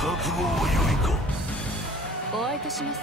覚悟はよいかおいたします。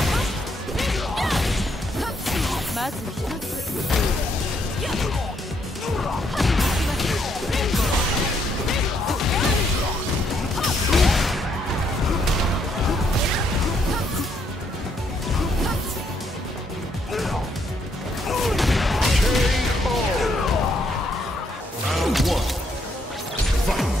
fight.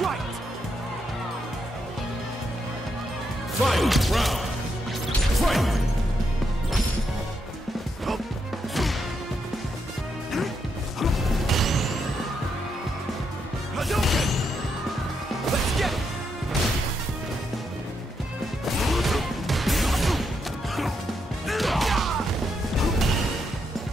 Right. Fight round.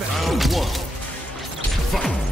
Round one. Fight!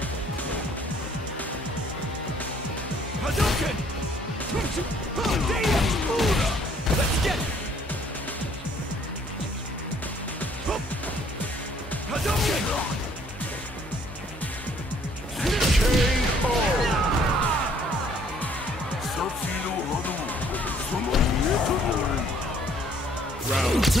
Round two.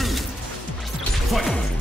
Fight!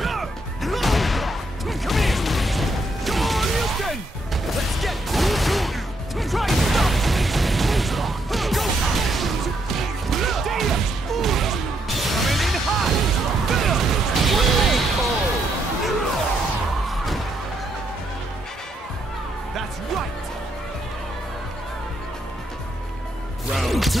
Two.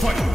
Fight!